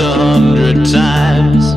a hundred times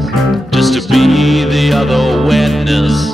just to be the other witness,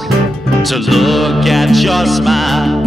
to look at your smile.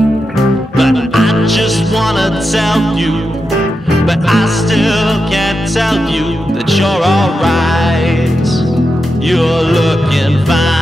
But I just wanna tell you, but I still can't tell you that you're alright. You're looking fine.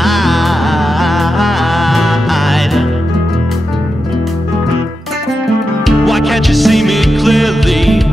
Why can't you see me clearly?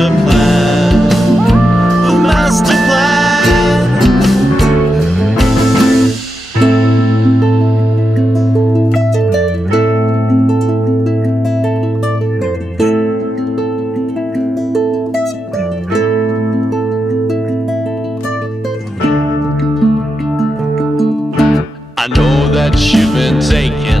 you've been taking.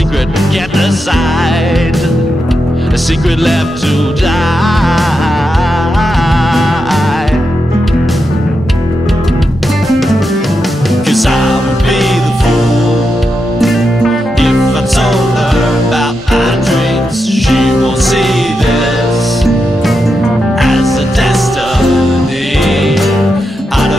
secret kept aside, a secret left to die.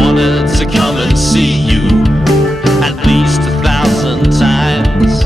wanted to come and see you at least a thousand times.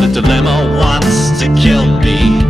The dilemma wants to kill me.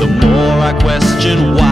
The more I question why.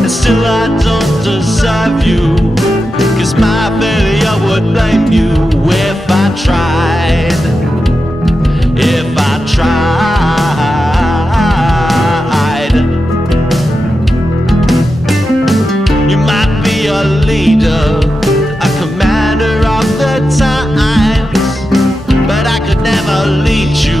lead you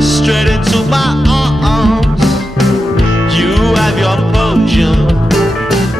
straight into my arms. You have your podium,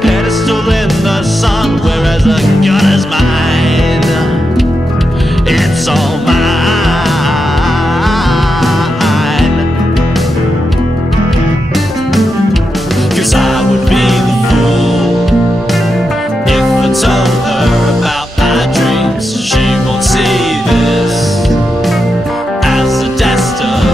pedestal in the sun, whereas the gun is my.